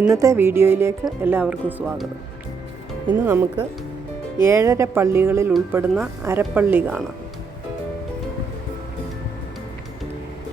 ഇന്നത്തെ വീഡിയോയിലേക്ക് എല്ലാവർക്കും സ്വാഗതം. ഇന്ന് നമുക്ക് ഏഴര പള്ളികളിൽ ഉൾപ്പെടുന്ന അരപ്പള്ളി കാണാം.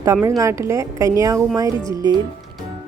തമിഴ്നാട്ടിലെ കന്യാകുമാരി ജില്ലയിൽ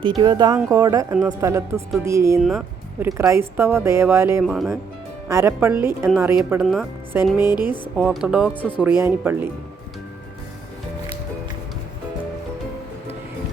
തിരുവിതാംകോട് എന്ന സ്ഥലത്ത് സ്ഥിതി ചെയ്യുന്ന ഒരു ക്രൈസ്തവ ദേവാലയമാണ് അരപ്പള്ളി എന്നറിയപ്പെടുന്ന സെന്റ് മേരീസ് ഓർത്തഡോക്സ് സുറിയാനി പള്ളി.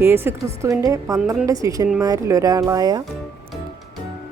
യേശുക്രിസ്തുവിന്റെ പന്ത്രണ്ട് ശിഷ്യന്മാരിൽ ഒരാളായ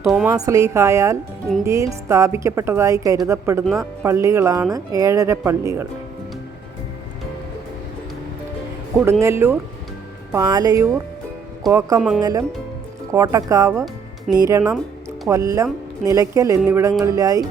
തോമാസ് ലീഹായാൽ ഇന്ത്യയിൽ സ്ഥാപിക്കപ്പെട്ടതായി കരുതപ്പെടുന്ന പള്ളികളാണ് ഏഴര പള്ളികൾ. കൊടുങ്ങല്ലൂർ പാലയൂർ കോക്കമംഗലം കോട്ടക്കാവ് നിരണം കൊല്ലം നിലയ്ക്കൽ എന്നിവിടങ്ങളിലായി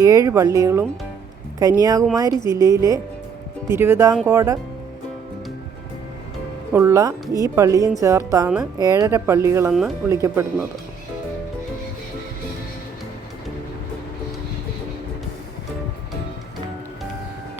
ഏഴ് പള്ളികളും കന്യാകുമാരി ജില്ലയിലെ തിരുവിതാംകോട് ഉള്ള ഈ പള്ളിയും ചേർത്താണ് ഏഴര പള്ളികളെന്ന് വിളിക്കപ്പെടുന്നത്.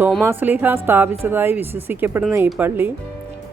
തോമാസ് ലീഹ സ്ഥാപിച്ചതായി വിശ്വസിക്കപ്പെടുന്ന ഈ പള്ളി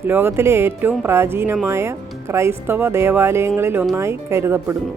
ലോകത്തിലെ ഏറ്റവും പ്രാചീനമായ ക്രൈസ്തവ ദേവാലയങ്ങളിൽ ഒന്നായി കരുതപ്പെടുന്നു.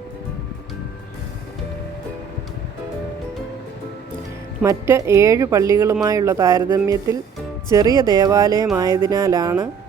മറ്റ് ഏഴ് പള്ളികളുമായുള്ള താരതമ്യത്തിൽ ചെറിയ ദേവാലയമായതിനാലാണ്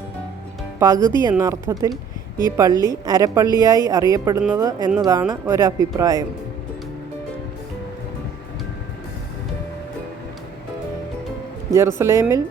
പകുതി എന്ന അർത്ഥത്തിൽ ഈ പള്ളി അരപ്പള്ളിയായി അറിയപ്പെടുന്നത് എന്നതാണ് ഒരഭിപ്രായം. ജെറുസലേമിൽ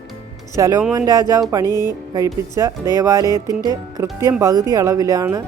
ശലോമോൻ രാജാവ് പണി കഴിപ്പിച്ച ദേവാലയത്തിന്റെ കൃത്യം പകുതി അളവിലാണ്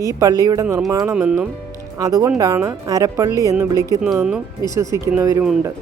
ഈ പള്ളിയുടെ നിർമ്മാണമെന്നും അതുകൊണ്ടാണ് അരപ്പള്ളി എന്ന് വിളിക്കുന്നതെന്നും വിശ്വസിക്കുന്നവരുമുണ്ട്.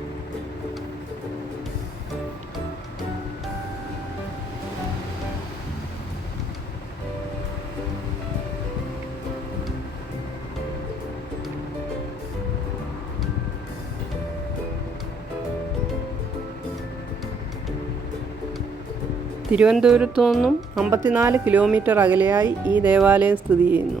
തിരുവനന്തപുരത്തു നിന്നും അമ്പത്തിനാല് കിലോമീറ്റർ അകലെയായി ഈ ദേവാലയം സ്ഥിതി ചെയ്യുന്നു.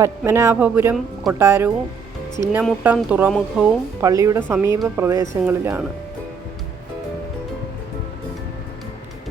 പത്മനാഭപുരം കൊട്ടാരവും ചിന്നമുട്ടം തുറമുഖവും പള്ളിയുടെ സമീപ പ്രദേശങ്ങളിലാണ്.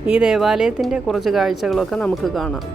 ഈ ദേവാലയത്തിന്റെ കുറച്ച് കാഴ്ചകളൊക്കെ നമുക്ക് കാണാം.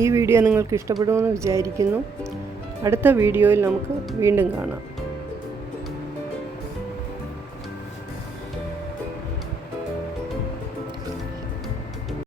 ഈ വീഡിയോ നിങ്ങൾക്ക് ഇഷ്ടപ്പെടുമെന്ന് വിചാരിക്കുന്നു. അടുത്ത വീഡിയോയിൽ നമുക്ക് വീണ്ടും കാണാം.